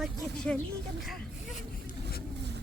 มาเก็บเชอร์รี่กันค่ะ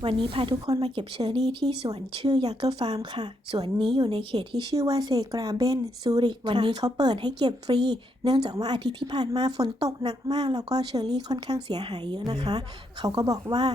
วันนี้พาทุกคนมาเก็บเชอร์รี่ที่สวนชื่อยักเกอร์ฟาร์มค่ะ สวนนี้อยู่ในเขตที่ชื่อว่าเซกราเบนซูริก วันนี้เขาเปิดให้เก็บฟรี เนื่องจากว่าอาทิตย์ที่ผ่านมาฝนตกหนักมาก แล้วก็เชอร์รี่ค่อนข้างเสียหายเยอะนะคะ เขาก็บอกว่า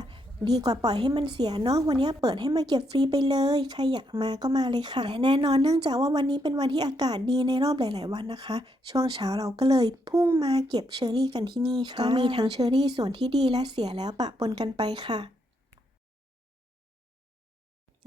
ดีกว่าปล่อยให้มันเสียเนาะวันนี้เปิดให้มาเก็บฟรีไปเลย ใครอยากมาก็มาเลยค่ะและแน่นอนเนื่องจากว่าวันนี้เป็นวันที่อากาศดีในรอบหลาย ๆ วันนะคะ ช่วงเช้าเราก็เลยพุ่งมาเก็บเชอร์รี่กันที่นี่ค่ะก็มีทั้งเชอร์รี่ส่วนที่ดีและเสียแล้วปะปนกันไปค่ะ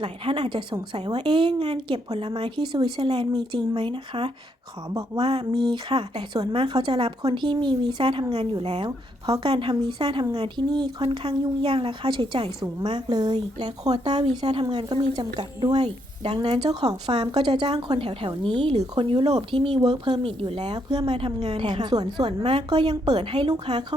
หลายท่านอาจจะสงสัยว่าเอ๊ะงานเก็บผลไม้ที่สวิตเซอร์แลนด์มีจริงไหมนะคะ ขอบอกว่ามีค่ะ แต่ส่วนมากเขาจะรับคนที่มีวีซ่าทำงานอยู่แล้ว เพราะการทำวีซ่าทำงานที่นี่ค่อนข้างยุ่งยากและค่าใช้จ่ายสูงมากเลย และโควต้าวีซ่าทำงานก็มีจำกัดด้วยดังนั้นเจ้าของฟาร์มก็จะจ้างคนแถวๆนี้ หรือคนยุโรปที่มี work permit อยู่แล้วเพื่อมาทำงานแถมสวนส่วนมากก็ยังเปิดให้ลูกค้าเข้า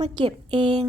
มาเก็บเอง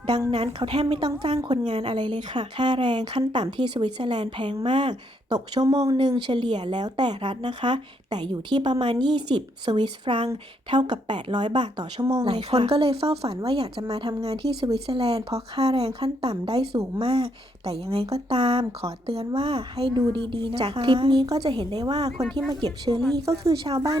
ดังนั้นเขาแทบไม่ต้องจ้างคนงานอะไรเลยค่ะ ค่าแรงขั้นต่ำที่สวิตเซอร์แลนด์แพงมาก ตกชั่วโมงหนึ่งเฉลี่ยแล้วแต่รัฐนะคะ แต่อยู่ที่ประมาณ 20 สวิสฟรัง เท่ากับ 800 บาทต่อชั่วโมงเลยค่ะหลายคนก็เลยเฝ้าฝันว่าอยากจะมาทำงานที่สวิตเซอร์แลนด์เพราะค่าแรงขั้นต่ำได้สูงมาก แต่ยังไงก็ตามขอเตือนว่าให้ดูดีๆนะคะ จากคลิปนี้ก็จะเห็นได้ว่าคนที่มาเก็บเชอร์รี่ก็คือชาวบ้าน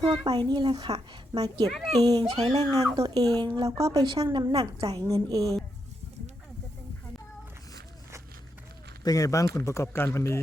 ทั่วไปนี่แหละค่ะ มาเก็บเองใช้แรงงานตัวเอง แล้วก็ไปชั่งน้ำหนักจ่ายเงินเอง มันอาจจะเป็นพัน เป็นไงบ้างผลประกอบการวันนี้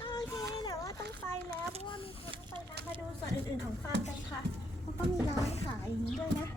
โอเคแต่ว่าต้องไปแล้วเพราะว่ามีคนต้องไปนะมาดูส่วนอื่นๆของฟาร์มกันค่ะเขาก็มีร้านขายอย่างนี้ด้วยนะ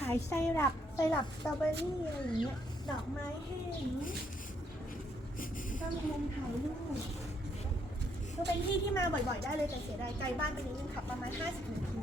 ขายไซรัปไซรัปสตรอเบอรี่อะไรอย่างเงี้ยดอกไม้แห้งก็มีมุมถ่ายรูปก็เป็นที่ที่มาบ่อยๆได้เลยแต่เสียดายไกลบ้านไปนิดนึงขับประมาณ 50นาที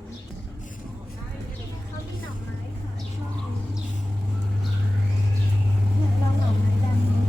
เขามีดอกไม้ขายช่วงนี้อยากลองดอกไม้ดำนี้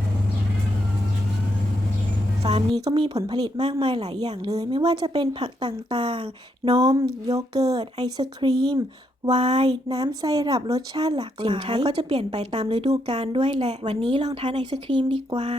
ฟาร์มนี้ก็มีผลผลิตมากมายหลายอย่างเลย ไม่ว่าจะเป็นผักต่างๆ นม โยเกิร์ต ไอศครีมไวน์น้ำไซรัปรสชาติหลากหลายสินค้าก็จะเปลี่ยนไปตามฤดูกาลด้วยแหละ วันนี้ลองทานไอศครีมดีกว่า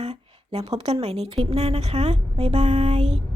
แล้วพบกันใหม่ในคลิปหน้านะคะ บ๊ายบาย